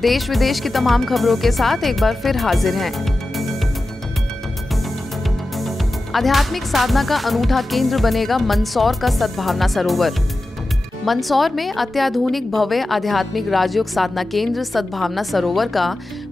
देश विदेश की तमाम खबरों के साथ एक बार फिर हाजिर हैं। आध्यात्मिक साधना का अनूठा केंद्र बनेगा मंदसौर का सद्भावना सरोवर। मंदसौर में अत्याधुनिक भव्य आध्यात्मिक राजयोग साधना केंद्र सद्भावना सरोवर का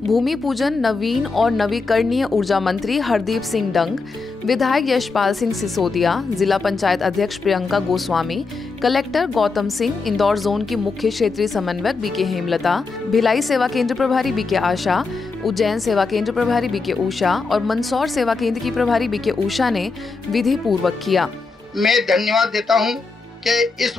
भूमि पूजन नवीन और नवीकरणीय ऊर्जा मंत्री हरदीप सिंह डंग, विधायक यशपाल सिंह सिसोदिया, जिला पंचायत अध्यक्ष प्रियंका गोस्वामी, कलेक्टर गौतम सिंह, इंदौर जोन की मुख्य क्षेत्रीय समन्वयक बीके हेमलता, भिलाई सेवा केंद्र प्रभारी बीके आशा, उज्जैन सेवा केंद्र प्रभारी बीके उषा और मंदसौर सेवा केंद्र की प्रभारी बीके उषा ने विधि पूर्वक किया। मैं धन्यवाद देता हूँ कि इस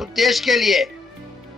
उद्देश्य के लिए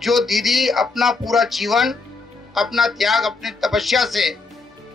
जो दीदी अपना पूरा जीवन अपना त्याग अपने तपस्या से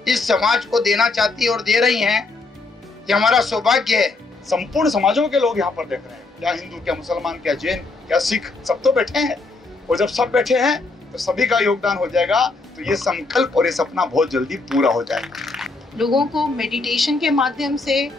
इस समाज को देना चाहती है और दे रही हैं ये हमारा सौभाग्य है। संपूर्ण समाजों के लोग यहाँ पर देख रहे हैं। क्या हिंदू क्या मुसलमान क्या जैन क्या सिख सब तो बैठे हैं। और जब सब बैठे हैं तो सभी का योगदान हो जाएगा। तो ये संकल्प और ये सपना बहुत जल्दी पूरा हो जाएगा। लोगों को मेडिटेशन के माध्यम से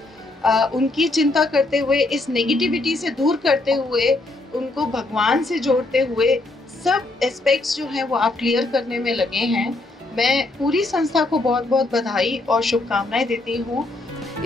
आ, उनकी चिंता करते हुए इस नेगेटिविटी से दूर करते हुए उनको भगवान से जोड़ते हुए सब एस्पेक्ट्स जो हैं वो आप क्लियर करने में लगे हैं। मैं पूरी संस्था को बहुत बहुत बधाई और शुभकामनाएँ देती हूँ।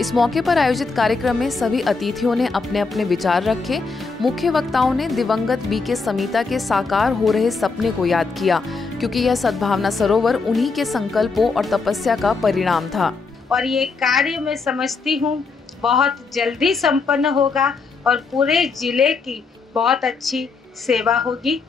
इस मौके पर आयोजित कार्यक्रम में सभी अतिथियों ने अपने अपने विचार रखे। मुख्य वक्ताओं ने दिवंगत बी के समिता के साकार हो रहे सपने को याद किया क्योंकि यह सद्भावना सरोवर उन्हीं के संकल्पों और तपस्या का परिणाम था। और ये कार्य मैं समझती हूँ बहुत जल्दी संपन्न होगा और पूरे ज़िले की बहुत अच्छी सेवा होगी।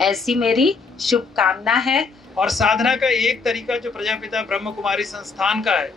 ऐसी मेरी शुभकामना है। और साधना का एक तरीका जो प्रजापिता ब्रह्म कुमारी संस्थान का है,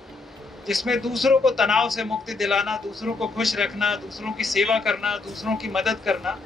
जिसमें दूसरों को तनाव से मुक्ति दिलाना, दूसरों को खुश रखना, दूसरों की सेवा करना, दूसरों की मदद करना,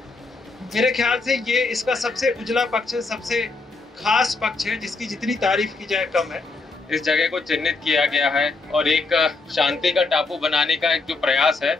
मेरे ख्याल से ये इसका सबसे उजला पक्ष है सबसे खास पक्ष है, जिसकी जितनी तारीफ़ की जाए कम है। इस जगह को चिन्हित किया गया है और एक शांति का टापू बनाने का एक जो प्रयास है,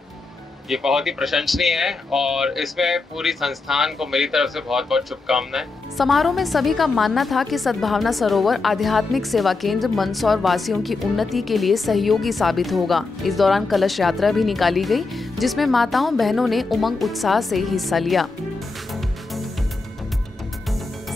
ये बहुत ही प्रशंसनीय है और इसमें पूरी संस्थान को मेरी तरफ़ से बहुत बहुत शुभकामनाएँ। समारोह में सभी का मानना था कि सद्भावना सरोवर आध्यात्मिक सेवा केंद्र मंदसौर वासियों की उन्नति के लिए सहयोगी साबित होगा। इस दौरान कलश यात्रा भी निकाली गई, जिसमें माताओं, बहनों ने उमंग उत्साह से हिस्सा लिया।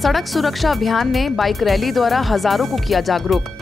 सड़क सुरक्षा अभियान ने बाइक रैली द्वारा हज़ारों को किया जागरूक।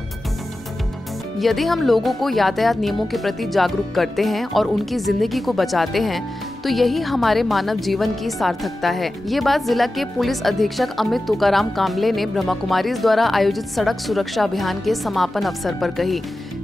यदि हम लोगों को यातायात नियमों के प्रति जागरूक करते हैं और उनकी ज़िंदगी को बचाते हैं तो यही हमारे मानव जीवन की सार्थकता है। ये बात जिला के पुलिस अधीक्षक अमित तुकाराम कामले ने ब्रह्मा कुमारी द्वारा आयोजित सड़क सुरक्षा अभियान के समापन अवसर पर कही।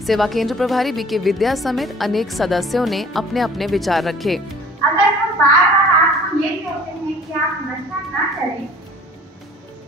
सेवा केंद्र प्रभारी बीके विद्या समेत अनेक सदस्यों ने अपने अपने विचार रखे। अगर हम बार बार आपको ये कहते हैं कि आप नशा ना करें,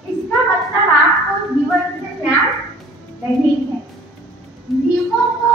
इसका मतलब आपको जीवन से प्यार नहीं है। नियमों को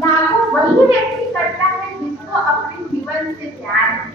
लागू वही व्यक्ति करता है जिसको अपने जीवन से प्यार है।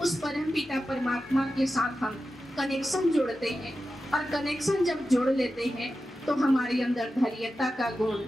उस परम पिता परमात्मा के साथ हम कनेक्शन जोड़ते हैं। और कनेक्शन जब जोड़ लेते हैं तो हमारे अंदर धैर्यता का गुण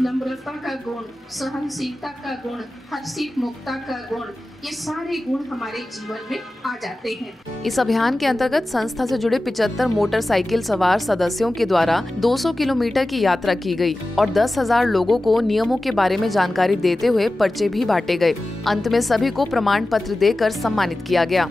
नम्रता का गुण, सहनशीलता का गुण, हर्षित मुक्ता का गुण, ये सारे गुण हमारे जीवन में आ जाते हैं। इस अभियान के अंतर्गत संस्था से जुड़े 75 मोटरसाइकिल सवार सदस्यों के द्वारा 200 किलोमीटर की यात्रा की गई और दस हज़ार लोगों को नियमों के बारे में जानकारी देते हुए पर्चे भी बांटे गए। अंत में सभी को प्रमाण पत्र देकर सम्मानित किया गया।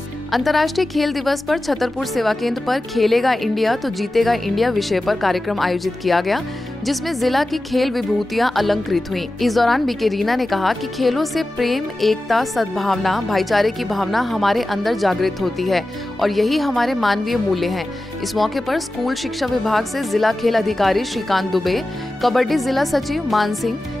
अंतर्राष्ट्रीय खेल दिवस पर छतरपुर सेवा केंद्र पर खेलेगा इंडिया तो जीतेगा इंडिया विषय पर कार्यक्रम आयोजित किया गया, जिसमें जिला की खेल विभूतियाँ अलंकृत हुई। इस दौरान बीके रीना ने कहा कि खेलों से प्रेम, एकता, सद्भावना, भाईचारे की भावना हमारे अंदर जागृत होती है और यही हमारे मानवीय मूल्य हैं। इस मौके पर स्कूल शिक्षा विभाग से जिला खेल अधिकारी श्रीकांत दुबे, कबड्डी जिला सचिव मान सिंह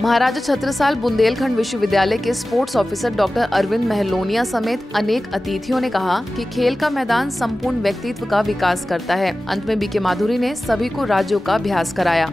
महाराजा छत्रसाल बुंदेलखंड विश्वविद्यालय के sports officer doctor Arvind Mahlonia समेत अनेक अतिथियों ने कहा कि खेल का मैदान संपूर्ण व्यक्तित्व का विकास करता है। अंत में बीके माधुरी ने सभी को राज्यों का अभ्यास कराया।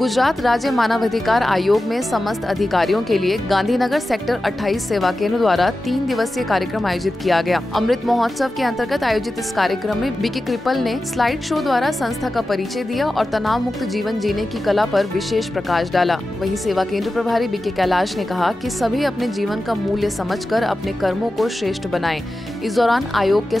गुजरात राज्य मानवाधिकार आयोग में समस्त अधिकारियों के लिए गांधीनगर सेक्टर 28 सेवा केंद्र द्वारा तीन दिवसीय कार्यक्रम आयोजित किया गया। अमृत महोत्सव के अंतर्गत आयोजित इस कार्यक्रम में बीके कृपल ने स्लाइड शो द्वारा संस्था का परिचय दिया और तनाव मुक्त जीवन जीने की कला पर विशेष प्रकाश डाला। वही सेवा केंद्र प्रभारी बीके कैलाश ने कहा की सभी अपने जीवन का मूल्य समझकर अपने कर्मो को श्रेष्ठ बनाए। इस दौरान आयोग के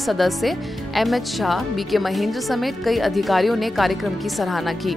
सदस्य M H Shah, B K Mahendra समेत कई अधिकारियों ने कार्यक्रम की सराहना की।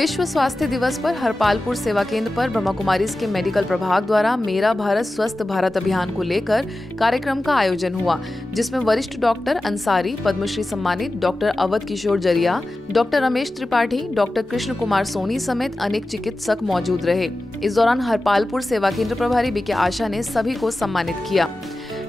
विश्व स्वास्थ्य दिवस पर हरपालपुर सेवा केंद्र पर ब्रह्मा कुमारी के मेडिकल प्रभाग द्वारा मेरा भारत स्वस्थ भारत अभियान को लेकर कार्यक्रम का आयोजन हुआ, जिसमें वरिष्ठ डॉक्टर अंसारी, पद्मश्री सम्मानित doctor Awadh Kishore Zaria, doctor Ramesh Tripathi, doctor Krishna Kumar Soni समेत अनेक चिकित्सक मौजूद रहे। इस दौरान हरपालपुर सेवा केंद्र प्रभारी बीके आशा ने सभी को सम्मानित किया।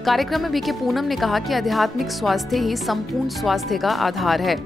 कार्यक्रम में बीके पूनम ने कहा कि आध्यात्मिक स्वास्थ्य ही संपूर्ण स्वास्थ्य का आधार है।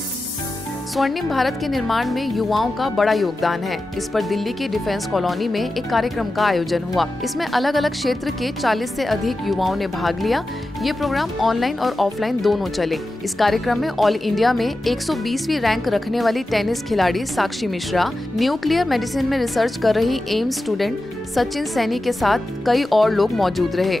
स्वर्णिम भारत के निर्माण में युवाओं का बड़ा योगदान है। इस पर दिल्ली की डिफेंस कॉलोनी में एक कार्यक्रम का आयोजन हुआ। इसमें अलग अलग क्षेत्र के 40 से अधिक युवाओं ने भाग लिया। ये प्रोग्राम ऑनलाइन और ऑफलाइन दोनों चले। इस कार्यक्रम में ऑल इंडिया में 120वीं रैंक रखने वाली टेनिस खिलाड़ी साक्षी मिश्रा, न्यूक्लियर मेडिसिन में रिसर्च कर रही एम्स स्टूडेंट सचिन सैनी के साथ कई और लोग मौजूद रहे।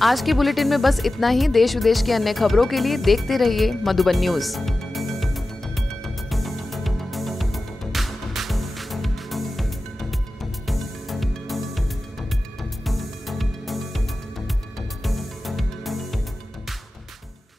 आज के बुलेटिन में बस इतना ही। देश विदेश की अन्य खबरों के लिए देखते रहिए मधुबन न्यूज़।